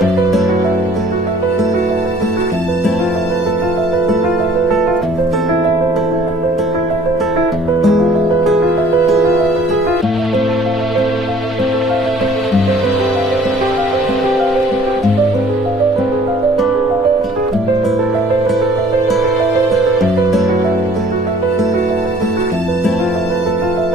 Música